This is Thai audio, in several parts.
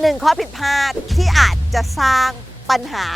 หนึ่งข้อผิดพลาดที่อาจจะสร้างปัญหา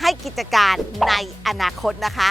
ให้กิจการในอนาคตนะคะ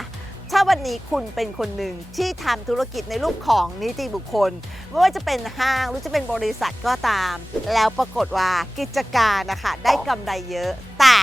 ถ้าวันนี้คุณเป็นคนหนึ่งที่ทำธุรกิจในรูปของนิติบุคคล ไม่ว่าจะเป็นห้างหรือจะเป็นบริษัทก็ตาม แล้วปรากฏว่ากิจการนะคะได้กำไรเยอะ แต่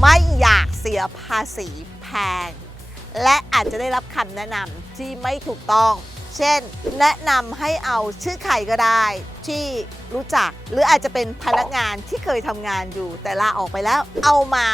ไม่อยากเสียภาษีแพง และอาจจะได้รับคำแนะนำที่ไม่ถูกต้อง เช่น แนะนำให้เอาชื่อใครก็ได้ที่รู้จัก หรืออาจจะเป็นพนักงานที่เคยทำงานอยู่แต่ลาออกไปแล้ว เอามา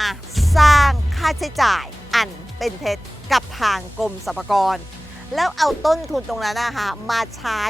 สร้างค่าใช้จ่ายอันเป็นเท็จกับทางกรมสรรพากร แล้วเอาต้นทุนตรงนั้นนะคะมาใช้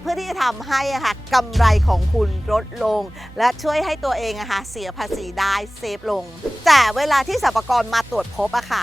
เพื่อที่จะทำให้อะค่ะกำไรของคุณลดลง และช่วยให้ตัวเองอะค่ะเสียภาษีได้เซฟลง แต่เวลาที่สรรพากรมาตรวจพบอะค่ะ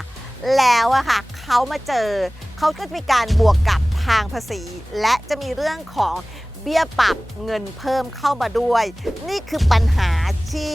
แล้วอะค่ะเขามาเจอเขาก็จะมีการบวกกับ ทางภาษี และจะมีเรื่องของเบี้ยปรับเงินเพิ่มเข้ามาด้วย นี่คือปัญหาที่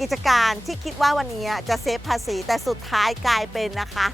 กิจการที่คิดว่าวันนี้จะเซฟภาษีแต่สุดท้ายกลายเป็นนะคะ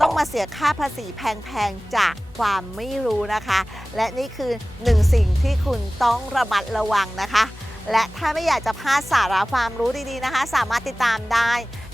ต้องมาเสียค่าภาษีแพงๆ จากความไม่รู้นะคะ และนี่คือหนึ่งสิ่งที่คุณต้องระมัดระวังนะคะ และถ้าไม่อยากจะพลาดสาระความรู้ดีๆนะคะ สามารถติดตามได้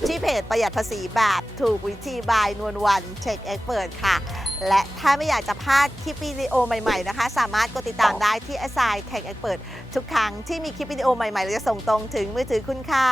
ที่เพจประหยัดภาษีแบบถูกวิธีบายนวลวันเช็คเอ็กเปิดค่ะ และถ้าไม่อยากจะพลาดคลิปวิดีโอใหม่ๆนะคะ สามารถกดติดตามได้ที่ s อ Tech Expert ทุกครั้งที่มีคลิปวิดีโอใหม่ๆเราจะส่งตรงถึงมือถือคุณค่ะ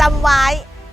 จำไว้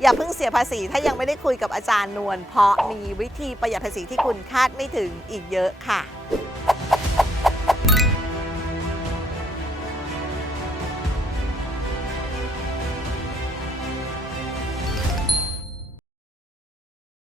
อย่าเพิ่งเสียภาษีถ้ายังไม่ได้คุยกับอาจารย์นวลเพราะมีวิธีประหยัดภาษีที่คุณคาดไม่ถึงอีกเยอะค่ะ